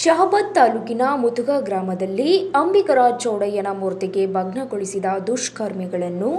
ಶಹಬಾದ್ ತಾಲೂಕಿನ ಮುತುಗ ಗ್ರಾಮದಲ್ಲಿ ಅಂಬಿಕರ ಚೌಡಯ್ಯನ ಮೂರ್ತಿಗೆ ಭಗ್ನಗೊಳಿಸಿದ ದುಷ್ಕರ್ಮಿಗಳನ್ನು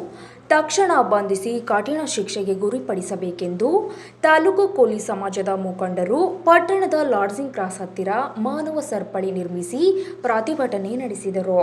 ತಕ್ಷಣ ಬಂಧಿಸಿ ಕಠಿಣ ಶಿಕ್ಷೆಗೆ ಗುರಿಪಡಿಸಬೇಕೆಂದು ತಾಲೂಕು ಕೋಲಿ ಸಮಾಜದ ಮುಖಂಡರು ಪಟ್ಟಣದ ಲಾಡ್ಜಿಂಗ್ ಕ್ರಾಸ್ ಹತ್ತಿರ ಮಾನವ ಸರಪಳಿ ನಿರ್ಮಿಸಿ ಪ್ರತಿಭಟನೆ ನಡೆಸಿದರು.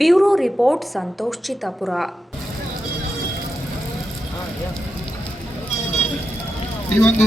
Bureau report, Santosh, Chittapur. ಈ ಒಂದು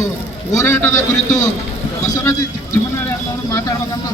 ಹೋರಾಟದ ಕುರಿತು ಬಸವರಾಜ ಮಾತಾಡ್ಬೇಕಂತ.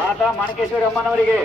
ಮಾತಾ ಮಾಣಿಕೇಶ್ವರಿ ಅಮ್ಮನವರಿಗೆ.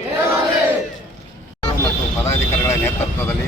ಮತ್ತು ಪದಾಧಿಕಾರಿಗಳ ನೇತೃತ್ವದಲ್ಲಿ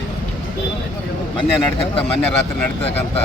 ಮೊನ್ನೆ ನಡೀತಿರ್ತ ಮೊನ್ನೆ ರಾತ್ರಿ ನಡೀತಕ್ಕಂಥ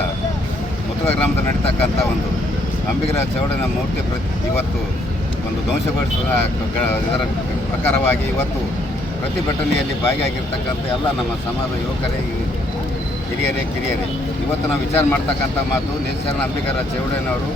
ಮುತ್ತುವ ಗ್ರಾಮದಲ್ಲಿ ನಡೀತಕ್ಕಂಥ ಒಂದು ಅಂಬಿಗರ ಚೌಡನ ಮೂರ್ತಿ ಪ್ರತಿ ಇವತ್ತು ಒಂದು ಧ್ವಂಸಗೊಳಿಸುವ ಇದರ ಪ್ರಕಾರವಾಗಿ ಇವತ್ತು ಪ್ರತಿಭಟನೆಯಲ್ಲಿ ಭಾಗಿಯಾಗಿರ್ತಕ್ಕಂಥ ಎಲ್ಲ ನಮ್ಮ ಸಮಾಜ ಯುವಕರೇ ಹಿರಿಯರೇ ಕಿರಿಯರೇ. ಇವತ್ತು ನಾವು ವಿಚಾರ ಮಾಡ್ತಕ್ಕಂಥ ಮಾತು ನೇಸರಣ ಅಂಬಿಕರ ಚೌಡೇನವರು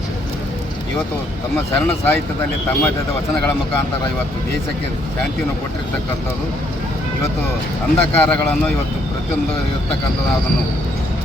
ಇವತ್ತು ತಮ್ಮ ಶರಣ ಸಾಹಿತ್ಯದಲ್ಲಿ ತಮ್ಮ ತಮ್ಮದೇ ವಚನಗಳ ಮುಖಾಂತರ ಇವತ್ತು ದೇಶಕ್ಕೆ ಶಾಂತಿಯನ್ನು ಕೊಟ್ಟಿರ್ತಕ್ಕಂಥದ್ದು. ಇವತ್ತು ಅಂಧಕಾರಗಳನ್ನು ಇವತ್ತು ಪ್ರತಿಯೊಂದು ಇರ್ತಕ್ಕಂಥದ್ದು ಅದನ್ನು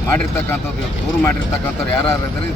ಮಾಡಿರ್ತಕ್ಕಂಥದ್ದು, ಇವತ್ತು ದೂರು ಮಾಡಿರ್ತಕ್ಕಂಥವ್ರು ಯಾರು ಇದ್ದರೆ?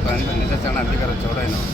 ನಿಜಶರಣ ಅಂಬಿಕರ ಚೌಡಯ್ಯನವರು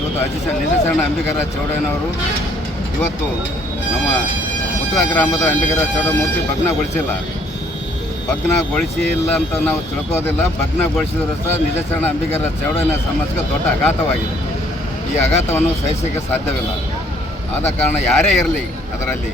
ಇವತ್ತು ಅಜಿಶ ನಿಜಶರಣ ಅಂಬಿಕರ ಚೌಡಯ್ಯನವರು ಇವತ್ತು ನಮ್ಮ ಮುತ್ತುವ ಗ್ರಾಮದ ಅಂಬಿಕರ ಚೌಡ ಮೂರ್ತಿ ಭಗ್ನಗೊಳಿಸಿಲ್ಲ. ಭಗ್ನಗೊಳಿಸಿಲ್ಲ ಅಂತ ನಾವು ತಿಳ್ಕೋದಿಲ್ಲ. ಭಗ್ನಗೊಳಿಸಿದರೂ ಸಹ ನಿಜ ಶರಣ ಅಂಬಿಗರ ಚೌಡಯ್ಯನ ಸಮಾಜಕ್ಕೆ ದೊಡ್ಡ ಆಘಾತವಾಗಿದೆ ಈ ಆಘಾತವನ್ನು ಸಹಿಸಲಿಕ್ಕೆ ಸಾಧ್ಯವಿಲ್ಲ. ಆದ ಕಾರಣ ಯಾರೇ ಇರಲಿ ಅದರಲ್ಲಿ.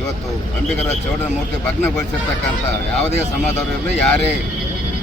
ಇವತ್ತು ಅಂಬಿಗರ ಚೌಡನ ಮೂರ್ತಿ ಭಗ್ನಗೊಳಿಸಿರ್ತಕ್ಕಂಥ ಯಾವುದೇ ಸಮಾಜದವರು ಇರಲಿ, ಯಾರೇ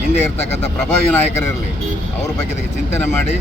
ಹಿಂದೆ ಇರ್ತಕ್ಕಂಥ ಪ್ರಭಾವಿ ನಾಯಕರಿರಲಿ ಅವ್ರ ಬಗ್ಗೆ ಇದಕ್ಕೆ ಚಿಂತನೆ ಮಾಡಿ,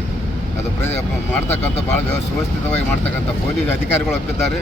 ಅದು ಪ್ರ, ಮಾಡ್ತಕ್ಕಂಥ ಭಾಳ ಸುವಸ್ಥಿತವಾಗಿ ಮಾಡ್ತಕ್ಕಂಥ ಪೊಲೀಸ್ ಅಧಿಕಾರಿಗಳು ಒಪ್ಪಿದ್ದಾರೆ.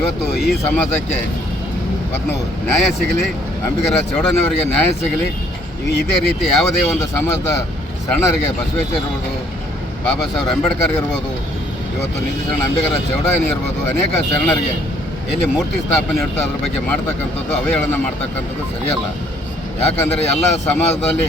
ಇವತ್ತು ಈ ಸಮಾಜಕ್ಕೆ ಮತ್ತು ನ್ಯಾಯ ಸಿಗಲಿ, ಅಂಬಿಗರ ಚೌಡನವರಿಗೆ ನ್ಯಾಯ ಸಿಗಲಿ. ಇದೇ ರೀತಿ ಯಾವುದೇ ಒಂದು ಸಮಾಜದ ಶರಣರಿಗೆ ಬಸವೇಶ್ವರ ಇರ್ಬೋದು, ಬಾಬಾ ಸಾಹೇಬ್ ಅಂಬೇಡ್ಕರ್ ಇರ್ಬೋದು, ಇವತ್ತು ನಿಜ ಶರಣ ಅಂಬಿಗರ ಚೌಡಾಯನಿ ಇರ್ಬೋದು, ಅನೇಕ ಶರಣರಿಗೆ ಎಲ್ಲಿ ಮೂರ್ತಿ ಸ್ಥಾಪನೆ ಇರ್ತೋ ಅದ್ರ ಬಗ್ಗೆ ಮಾಡ್ತಕ್ಕಂಥದ್ದು, ಅವಹೇಳನ ಮಾಡ್ತಕ್ಕಂಥದ್ದು ಸರಿಯಲ್ಲ. ಯಾಕಂದರೆ ಎಲ್ಲ ಸಮಾಜದಲ್ಲಿ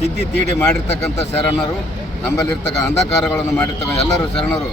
ತಿದ್ದಿ ತೀಡಿ ಮಾಡಿರ್ತಕ್ಕಂಥ ಶರಣರು, ನಮ್ಮಲ್ಲಿರ್ತಕ್ಕ ಅಂಧಕಾರಗಳನ್ನು ಮಾಡಿರ್ತಕ್ಕಂಥ ಎಲ್ಲರೂ ಶರಣರು,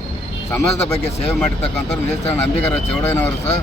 ಸಮಾಜದ ಬಗ್ಗೆ ಸೇವೆ ಮಾಡಿರ್ತಕ್ಕಂಥವ್ರು ನಿಜ ಶರಣ ಅಂಬಿಗರ ಚೌಡಯ್ಯನವರು ಸಹ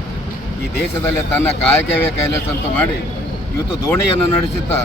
ಈ ದೇಶದಲ್ಲಿ ತನ್ನ ಕಾಯಕವೇ ಕೈಲಾಸ ಅಂತ ಮಾಡಿ ಇವತ್ತು ದೋಣಿಯನ್ನು ನಡೆಸುತ್ತಾ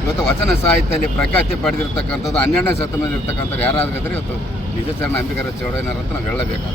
ಇವತ್ತು ವಚನ ಸಾಹಿತ್ಯದಲ್ಲಿ ಪ್ರಖ್ಯಾತಿ ಪಡೆದಿರ್ತಕ್ಕಂಥದ್ದು ಹನ್ನೆರಡನೇ ಶತಮಾನದಲ್ಲಿ ಇರ್ತಕ್ಕಂಥವ್ರು ಯಾರಾದರೂ ಇವತ್ತು ನಿಜ ಶರಣ ಅಂಬಿಗರ ಚೌಡಯ್ಯನವರು ಅಂತ ನಾವು ಹೇಳಬೇಕಾದ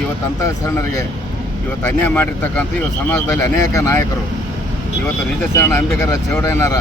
ಇವತ್ತು ಅಂತಹ ಶರಣರಿಗೆ ಇವತ್ತು ಅನ್ಯಾಯ ಮಾಡಿರ್ತಕ್ಕಂಥ ಇವತ್ತು ಸಮಾಜದಲ್ಲಿ ಅನೇಕ ನಾಯಕರು ಇವತ್ತು ನಿಜ ಶರಣ ಅಂಬಿಗರ ಚೌಡಯ್ಯನರ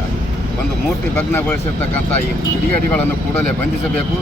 ಒಂದು ಮೂರ್ತಿ ಭಗ್ನಗೊಳಿಸಿರ್ತಕ್ಕಂಥ ಈ ಕಿಡಿಗೇಡಿಗಳನ್ನು ಕೂಡಲೇ ಬಂಧಿಸಬೇಕು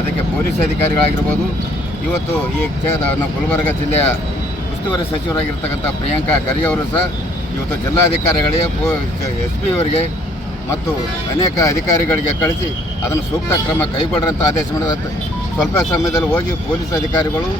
ಅದಕ್ಕೆ ಪೊಲೀಸ್ ಅಧಿಕಾರಿಗಳಾಗಿರ್ಬೋದು ಇವತ್ತು ಈ ಕ್ಷೇತ್ರ ನಮ್ಮ ಗುಲ್ಬರ್ಗ ಜಿಲ್ಲೆಯ ಉಸ್ತುವಾರಿ ಸಚಿವರಾಗಿರ್ತಕ್ಕಂಥ ಪ್ರಿಯಾಂಕಾ ಖರ್ಗೆ ಅವರು ಸಹ ಇವತ್ತು ಜಿಲ್ಲಾಧಿಕಾರಿಗಳಿಗೆ ಎಸ್ ಪಿ ಅವರಿಗೆ ಮತ್ತು ಅನೇಕ ಅಧಿಕಾರಿಗಳಿಗೆ ಕಳಿಸಿ ಅದನ್ನು ಸೂಕ್ತ ಕ್ರಮ ಕೈಗೊಳ್ರಂತ ಆದೇಶ ಮಾಡಿದ ಸ್ವಲ್ಪ ಸಮಯದಲ್ಲಿ ಹೋಗಿ ಪೊಲೀಸ್ ಅಧಿಕಾರಿಗಳು,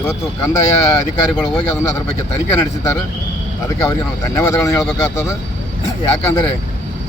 ಇವತ್ತು ಕಂದಾಯ ಅಧಿಕಾರಿಗಳು ಹೋಗಿ ಅದನ್ನು ಅದರ ಬಗ್ಗೆ ತನಿಖೆ ನಡೆಸಿದ್ದಾರೆ. ಅದಕ್ಕೆ ಅವರಿಗೆ ನಾವು ಧನ್ಯವಾದಗಳನ್ನು ಹೇಳಬೇಕಾಗ್ತದೆ. ಯಾಕಂದರೆ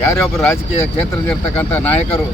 ಯಾರೇ ಒಬ್ಬರು ರಾಜಕೀಯ ಕ್ಷೇತ್ರದಲ್ಲಿರ್ತಕ್ಕಂಥ ನಾಯಕರು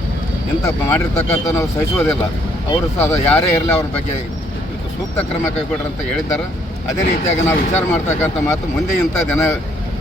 ಇಂಥ ಮಾಡಿರ್ತಕ್ಕಂಥ ನಾವು ಸಹಿಸುವುದಿಲ್ಲ. ಅವರು ಸಹ ಅದು ಯಾರೇ ಇರಲಿ ಅವ್ರ ಬಗ್ಗೆ ಸೂಕ್ತ ಕ್ರಮ ಕೈಗೊಳ್ರಿ ಅಂತ ಹೇಳಿದ್ದಾರೆ. ಅದೇ ರೀತಿಯಾಗಿ ನಾವು ವಿಚಾರ ಮಾಡ್ತಕ್ಕಂಥ ಮಾತು ಮುಂದೆ ಇಂಥ ಜನ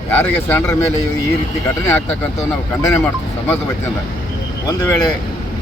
ಯಾರಿಗೆ ಸ್ಯಾಂಡ್ರ ಮೇಲೆ ಈ- ರೀತಿ ಘಟನೆ ಆಗ್ತಕ್ಕಂಥವು ನಾವು ಖಂಡನೆ ಮಾಡ್ತೀವಿ ಸಮಾಜದ ವತಿಯಿಂದ. ಒಂದು ವೇಳೆ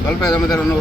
ಸ್ವಲ್ಪ ಸಮಯದನ್ನು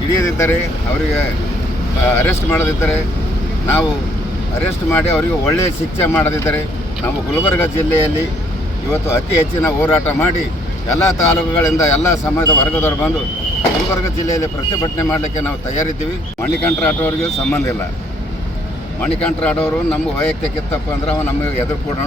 ಹಿಡಿಯದಿದ್ದರೆ, ಅವರಿಗೆ ಅರೆಸ್ಟ್ ಮಾಡದಿದ್ದರೆ, ನಾವು ಅರೆಸ್ಟ್ ಮಾಡಿ ಅವರಿಗೆ ಒಳ್ಳೆಯ ಶಿಕ್ಷೆ ಮಾಡದಿದ್ದರೆ, ನಾವು ಗುಲ್ಬರ್ಗ ಜಿಲ್ಲೆಯಲ್ಲಿ ಇವತ್ತು ಅತಿ ಹೆಚ್ಚಿನ ಹೋರಾಟ ಮಾಡಿ ಎಲ್ಲ ತಾಲೂಕುಗಳಿಂದ ಎಲ್ಲ ಸಮಾಜದ ವರ್ಗದವರು ಬಂದು ಗುಲ್ಬರ್ಗ ಜಿಲ್ಲೆಯಲ್ಲಿ ಪ್ರತಿಭಟನೆ ಮಾಡಲಿಕ್ಕೆ ನಾವು ತಯಾರಿದ್ದೀವಿ. ಮಣಿಕಂಠ ಆಟೋರಿಗೆ ಸಂಬಂಧ ಇಲ್ಲ. ಮಣಿಕಂಠ ಆಡೋರು ನಮ್ಮ ವೈಯಕ್ತಿಕ ಇತ್ತಪ್ಪ ಅಂದ್ರೆ ಅವ ನಮಗೆ ಎದುರು ಕೂಡ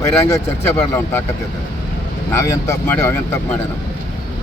ಬಹಿರಂಗ ಚರ್ಚೆ ಬರಲ್ಲ, ಅವ್ನು ತಾಕತ್ತಿದ್ದ ನಾವೇನು ತಪ್ಪು ಮಾಡಿ ಅವೇನು ತಪ್ಪು ಮಾಡ್ಯಾನ.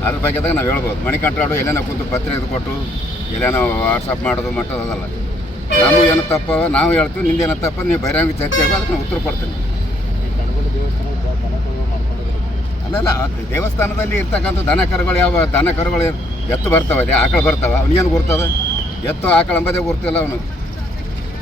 ಅದ್ರ ಬಗ್ಗೆದಾಗ ನಾವು ಹೇಳ್ಬೋದು. ಮಣಿಕಂಠ ರಾಡು ಎಲ್ಲೇನೋ ಕೂತು ಪತ್ರ ಇದು ಕೊಟ್ಟು, ಎಲ್ಲೇನೋ ವಾಟ್ಸಪ್ ಮಾಡೋದು ಮಟ್ಟೋದಲ್ಲ ನಮಗೂ ಏನು ತಪ್ಪ ನಾವು ಹೇಳ್ತೀವಿ ನಿಂದೇನೋ ತಪ್ಪ, ನೀವು ಬಹಿರಂಗ ಚರ್ಚೆ ಅದಕ್ಕೆ ನಾವು ಉತ್ತರ ಕೊಡ್ತೀನಿ. ಅಲ್ಲಲ್ಲ ದೇವಸ್ಥಾನದಲ್ಲಿ ಇರ್ತಕ್ಕಂಥ ದನ ಕರುಗಳು ಯಾವ ದನ ಕರುಗಳು ಎತ್ತು ಬರ್ತಾವೆ ಆಕಳು ಬರ್ತಾವೆ, ಅವನಿಗೇನು ಗುರ್ತದೆ ಎತ್ತು ಆಕಳು ಅಂಬದೇ ಗುರ್ತಿಲ್ಲ ಅವನು.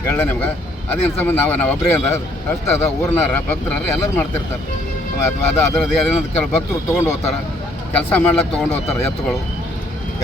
ಹೇಳ ನಿಮ್ಗೆ. ಅದೇನು ಸಂಬಂಧ? ನಾವು ನಾವು ಒಬ್ಬರೇ ಅಂದ್ರೆ ಅಷ್ಟು ಅದ. ಊರ್ನಾರ ಭಕ್ತರಾರ ಎಲ್ಲರೂ ಮಾಡ್ತಿರ್ತಾರೆ. ಅಥವಾ ಅದು ಅದರದ್ದು ಏನಾದ್ರು ಕೆಲವು ಭಕ್ತರು ತೊಗೊಂಡು ಹೋಗ್ತಾರೆ. ಕೆಲಸ ಮಾಡ್ಲಿಕ್ಕೆ ತೊಗೊಂಡು ಹೋಗ್ತಾರೆ ಎತ್ತುಗಳು.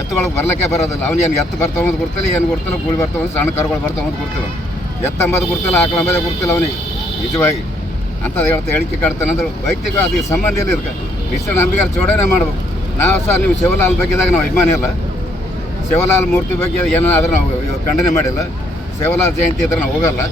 ಎತ್ತುಗಳು ಬರ್ಲಿಕ್ಕೆ ಬರೋದಿಲ್ಲ. ಅವ್ನು ಏನು ಎತ್ತು ಬರ್ತಾವಂದು ಗುರ್ತಿಲ್ಲ, ಏನು ಗುರ್ತಿಲ್ಲ ಗೂಳಿ ಬರ್ತಾವ ಸಣ್ಣ ಕರುಗಳು ಬರ್ತಾವಂದು ಗುರ್ತಿಲ್ಲ ಎತ್ತಂಬದು ಗುರ್ತಿಲ್ಲ, ಆಕಳ ಅಂಬದೇ ಗುರ್ತಿಲ್ಲ ಅವನಿಗೆ. ನಿಜವಾಗಿ. ಅಂಥದ್ದು ಹೇಳ್ತಾ ಹೇಳಿಕೆ ಕಾಡ್ತಾನೆ ಅಂದ್ರೆ. ವೈಯಕ್ತಿಕ ಅದಕ್ಕೆ ಸಂಬಂಧ ಇಲ್ಲ ಇದಕ್ಕೆ ಮಿಶ್ರಣ ನಂಬಿಗಾರ ಮಾಡ್ಬೇಕು. ನಾವು ಸಹ ನೀವು ಶಿವಲಾಲ್ ಬಗ್ಗೆದಾಗ ನಾವು ಅಭಿಮಾನಿ ಅಲ್ಲ. ಶಿವಲಾಲ್ ಮೂರ್ತಿ ಬಗ್ಗೆ ಏನಾದರೂ ನಾವು ಖಂಡನೆ ಮಾಡಿಲ್ಲ. ಶಿವಲಾಲ್ ಜಯಂತಿ ಇದ್ರೆ ನಾವು ಹೋಗಲ್ಲ.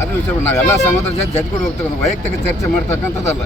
ಅದ್ರ ವಿಷಯ ನಾವೆಲ್ಲ ಸಮಾಜದ ಜೊತೆ ಜಜ್ಕೊಂಡು ಹೋಗ್ತಕ್ಕಂಥ ವೈಯಕ್ತಿಕ ಚರ್ಚೆ ಮಾಡ್ತಕ್ಕಂಥದ್ದಲ್ಲ.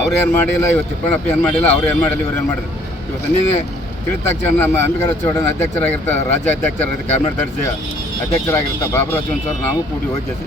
ಅವ್ರು ಏನು ಮಾಡಿಲ್ಲ, ಇವತ್ತು ತಿಪ್ಪಣ್ಣಪ್ಪ ಏನು ಮಾಡಿಲ್ಲ, ಅವ್ರು ಏನು ಮಾಡಿಲ್ಲ, ಇವ್ರು ಏನು ಮಾಡಿದ್ರು ಇವತ್ತು ನೀನೇ ತಿಳಿದ ತಕ್ಷಣ ನಮ್ಮ ಅಂಬಿಗರ ಚೌಡನ ಅಧ್ಯಕ್ಷರಾಗಿರ್ತಾರೆ ರಾಜ್ಯ ಅಧ್ಯಕ್ಷರಾಗಿರ್ತಾರೆ ಕ್ಯಾಬಿನೆಟ್ ದರ್ಜೆಯ ಅಧ್ಯಕ್ಷರಾಗಿರ್ತಾರೆ ಬಾಬುರಾಜ್ ಸರ್ ನಾವು ಕೂಡಿ ಹೋಗಿಸಿ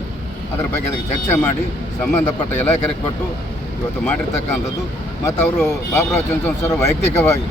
ಅದರ ಬಗ್ಗೆ ಅದಕ್ಕೆ ಚರ್ಚೆ ಮಾಡಿ, ಸಂಬಂಧಪಟ್ಟ ಇಲಾಖೆಗೆ ಕೊಟ್ಟು ಇವತ್ತು ಮಾಡಿರ್ತಕ್ಕಂಥದ್ದು. ಮತ್ತು ಅವರು ಬಾಬುರಾವ್ ಚಂದ್ರನ್ ಸರ್ ವೈಯಕ್ತಿಕವಾಗಿ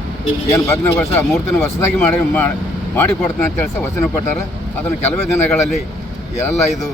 ಏನು ಭಗ್ನ ವರ್ಷ, ಮೂರ್ತಿನ ಹೊಸದಾಗಿ ಮಾಡಿ ಮಾಡಿ ಮಾಡಿಕೊಡ್ತೀನಿ ಅಂತೇಳಿ ಸಹ ವಚನ ಕೊಟ್ಟಾರೆ. ಅದನ್ನು ಕೆಲವೇ ದಿನಗಳಲ್ಲಿ ಎಲ್ಲ ಇದು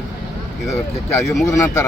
ಇದು ಇದು ಮುಗಿದ ನಂತರ,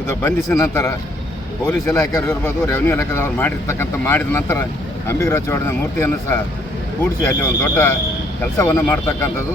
ಇದು ಬಂಧಿಸಿದ ನಂತರ ಪೊಲೀಸ್ ಇಲಾಖೆಯವರು ಇರ್ಬೋದು ರೆವಿನ್ಯೂ ಇಲಾಖೆದವ್ರು ಮಾಡಿರ್ತಕ್ಕಂಥ ಮಾಡಿದ ನಂತರ ಅಂಬಿಗರ ಚೌಡನ ಮೂರ್ತಿಯನ್ನು ಸಹ ಕೂಡಿಸಿ ಅಲ್ಲಿ ಒಂದು ದೊಡ್ಡ ಕೆಲಸವನ್ನು ಮಾಡ್ತಕ್ಕಂಥದ್ದು.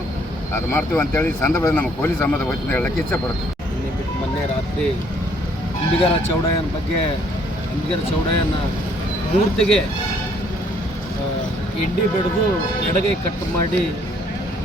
ಅದು ಮಾಡ್ತೀವಿ ಅಂತೇಳಿ ಈ ಸಂದರ್ಭದಲ್ಲಿ ನಮ್ಮ ಪೊಲೀಸ್ ಸಂಬಂಧ ವತಿಯಿಂದ ಹೇಳಕ್ಕೆ ಇಚ್ಛೆ ಪಡ್ತೀವಿ ನಿನ್ನೆ ಬಿಟ್ಟು ಮೊನ್ನೆ ರಾತ್ರಿ ಅಂಬಿಗರ ಚೌಡಯ್ಯನ ಬಗ್ಗೆ, ಅಂಬಿಗರ ಚೌಡಯ್ಯನ ಮೂರ್ತಿಗೆ ಎಡ್ಡಿ ಬೆಳೆದು ಎಡಗೈ ಕಟ್ ಮಾಡಿ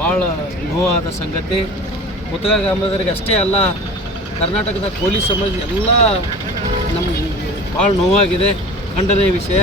ಭಾಳ ನೋವಾದ ಸಂಗತಿ. ಮುತ್ತಗ ಗ್ರಾಮದವರಿಗೆ ಅಷ್ಟೇ ಅಲ್ಲ, ಕರ್ನಾಟಕದ ಕೋಲಿ ಸಮಾಜ ಎಲ್ಲ ನಮಗೆ ಭಾಳ ನೋವಾಗಿದೆ ಖಂಡನೆಯ ವಿಷಯ.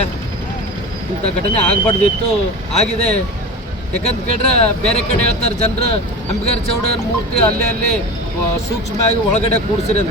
ಇಂಥ ಘಟನೆ ಆಗಬಾರ್ದಿತ್ತು, ಆಗಿದೆ. ಯಾಕಂತ ಕೇಳಿದ್ರೆ ಬೇರೆ ಕಡೆ ಹೇಳ್ತಾರೆ ಜನರು, ಅಂಬಿಗರ್ ಚೌಡನ ಮೂರ್ತಿ ಅಲ್ಲಿ ಅಲ್ಲಿ ಸೂಕ್ಷ್ಮವಾಗಿ ಒಳಗಡೆ ಕೂಡಿಸಿರಿ.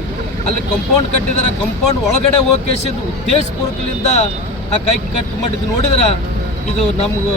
ಅಲ್ಲಿ ಕಂಪೌಂಡ್ ಕಟ್ಟಿದಾರೆ ಕಂಪೌಂಡ್ ಒಳಗಡೆ ಹೋಗಿ ಕೇಸಿದ್ದು ಉದ್ದೇಶಪೂರ್ವಕಲಿಂದ ಆ ಕೈ ಕಟ್ ಮಾಡಿದ್ದು ನೋಡಿದ್ರೆ ಇದು ನಮ್ಗೆ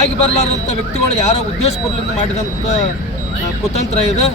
ಆಗಿ ಬರಲಾರ್ದಂಥ ವ್ಯಕ್ತಿಗಳು ಯಾರೋ ಉದ್ದೇಶಪೂರ್ವಕದಿಂದ ಮಾಡಿದಂಥ ಕುತಂತ್ರ ಇದೆ.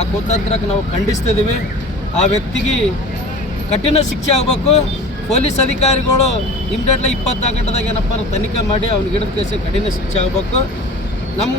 ಆ ಕುತಂತ್ರಕ್ಕೆ ನಾವು ಖಂಡಿಸ್ತಿದ್ದೀವಿ. ಆ ವ್ಯಕ್ತಿಗೆ ಕಠಿಣ ಶಿಕ್ಷೆ ಆಗಬೇಕು. ಪೊಲೀಸ್ ಅಧಿಕಾರಿಗಳು ಇಮ್ಡಿಯೇಟ್ಲಿ ಇಪ್ಪತ್ನಾಲ್ಕು ಗಂಟೆದಾಗ ಏನಪ್ಪ ತನಿಖೆ ಮಾಡಿ ಅವ್ನಿಗೆ ಗಿಡದ ಕೇಸಿಗೆ ಕಠಿಣ ಶಿಕ್ಷೆ ಆಗಬೇಕು. ನಮ್ಮ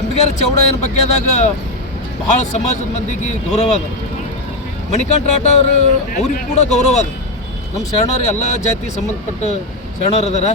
ಅಂಬಿಗರ ಚೌಡಯ್ಯನ ಬಗ್ಗೆದಾಗ ಬಹಳ ಸಮಾಜದ ಮಂದಿಗೆ ಗೌರವ ಅದ. ಮಣಿಕಂಠ ರಾಟ ಅವರು, ಅವ್ರಿಗೆ ಕೂಡ ಗೌರವ ಅದ. ನಮ್ಮ ಶರಣರು ಎಲ್ಲ ಜಾತಿಗೆ ಸಂಬಂಧಪಟ್ಟ ಶರಣರು ಅದಾರ.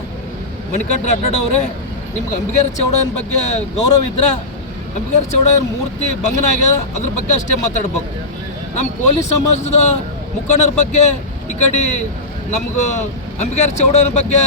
ಮಣಿಕಂಠ ರಾಠೋಡ್ ಅವರೇ ನಿಮ್ಗೆ ಅಂಬಿಗರ ಚೌಡಯ್ಯನ ಬಗ್ಗೆ ಗೌರವ ಇದ್ರೆ ಅಂಬಿಗರ ಚೌಡಯ್ಯನ ಮೂರ್ತಿ ಭಂಗನಾಗ ಅದ್ರ ಬಗ್ಗೆ ಅಷ್ಟೇ ಮಾತಾಡ್ಬೇಕು. ನಮ್ಮ ಕೋಲಿ ಸಮಾಜದ ಮುಖಂಡರ ಬಗ್ಗೆ ಈ ಕಡೆ ನಮ್ಗೆ ಅಂಬಿಗರ ಚೌಡಯ್ಯನ ಬಗ್ಗೆ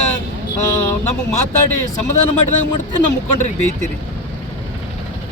ನಮಗೆ ಮಾತಾಡಿ ಸಮಾಧಾನ ಮಾಡಿದಾಗ ಮಾಡ್ತೀವಿ, ನಮ್ಮ ಮುಖಂಡರಿಗೆ ಬೇಯ್ತೀರಿ.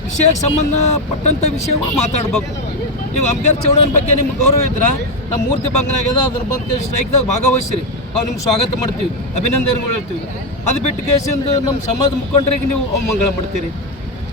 ವಿಷಯಕ್ಕೆ ಸಂಬಂಧಪಟ್ಟಂಥ ವಿಷಯಗಳು ಮಾತಾಡ್ಬೇಕು. ನೀವು ಅಂಬಿಗರ್ ಚೌಡನ ಬಗ್ಗೆ ನಿಮ್ಗೆ ಗೌರವ ಇದ್ರೆ, ನಮ್ಮ ಮೂರ್ತಿ ಭಂಗನಾಗ್ಯದ ಅದ್ರ ಬಗ್ಗೆ ಸ್ಟ್ರೈಕ್ದಾಗ ಭಾಗವಹಿಸ್ರಿ. ನಾವು ನಿಮ್ಗೆ ಸ್ವಾಗತ ಮಾಡ್ತೀವಿ, ಅಭಿನಂದನೆಗಳು ಹೇಳ್ತೀವಿ. ಅದು ಬಿಟ್ಟು ಕೇಸಿಂದ ನಮ್ಮ ಸಮಾಜ ಮುಖಂಡರಿಗೆ ನೀವು ಅವಮಂಗಳ ಮಾಡ್ತೀರಿ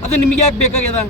ಅದು ನಿಮ್ಗೆ ಯಾಕೆ ಬೇಕಾಗ್ಯದ?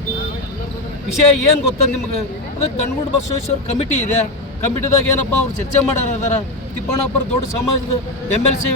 ವಿಷಯ ಏನು ಗೊತ್ತಾ ನಿಮ್ಗೆ? ಅದಕ್ಕೆ ಗಂಡ್ಗುಡ್ ಬಸವೇಶ್ವರ ಕಮಿಟಿ ಇದೆ. ಕಮಿಟಿದಾಗ ಏನಪ್ಪ ಅವ್ರು ಚರ್ಚೆ ಮಾಡೋರು ತಿಪ್ಪಣ್ಣಪ್ಪರ ದೊಡ್ಡ ಸಮಾಜದ ಎಂ ಎಲ್ ಸಿ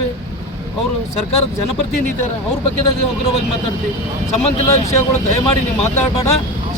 ಅವರು ಸರ್ಕಾರದ ಜನಪ್ರತಿನಿಧಿ ಇದ್ದಾರೆ ಅವ್ರ ಬಗ್ಗೆದಾಗ ಉಗ್ರವಾಗಿ ಮಾತಾಡ್ತೀವಿ. ಸಂಬಂಧ ಇಲ್ಲ ವಿಷಯಗಳು ದಯಮಾಡಿ ನೀವು ಮಾತಾಡಬೇಡ.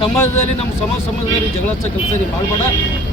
ಸಮಾಜದಲ್ಲಿ ನಮ್ಮ ಸಮಾಜ ಸಮಾಜದಲ್ಲಿ ಜಗಳ ಕೆಲಸ ನೀವು ಮಾಡಬೇಡ.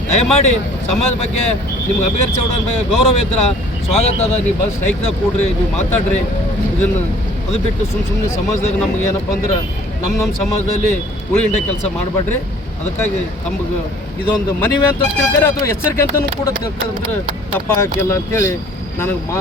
ದಯಮಾಡಿ ಸಮಾಜದ ಬಗ್ಗೆ ನಿಮ್ಗೆ ಅಭಿಗರ ಚೌಡನ ಬಗ್ಗೆ ಗೌರವ ಇದ್ರೆ ಸ್ವಾಗತ ಅದ ನೀವು ಬಸ್ ಸ್ಟ್ರೈಕ್ದಾಗ ಕೊಡ್ರಿ, ನೀವು ಮಾತಾಡ್ರಿ. ಇದನ್ನು ಅದು ಬಿಟ್ಟು ಸುಮ್ಮ ಸುಮ್ಮನೆ ಸಮಾಜದಾಗ ನಮ್ಗೆ ಏನಪ್ಪ ಅಂದ್ರೆ ನಮ್ಮ ನಮ್ಮ ಸಮಾಜದಲ್ಲಿ ಉಳಿಂಡ ಕೆಲಸ ಮಾಡಬೇಡ್ರಿ ಅದಕ್ಕಾಗಿ ತಮಗೆ ಇದೊಂದು ಮನವಿ ಅಂತ ತಿಳ್ತಾರೆ ಅಥವಾ ಎಚ್ಚರಿಕೆ ಅಂತಲೂ ಕೂಡ ತಿಳ್ಕೊಂಡ್ರೆ ತಪ್ಪಾಗಿಲ್ಲ ಅಂತೇಳಿ ನನಗೆ ಮಾ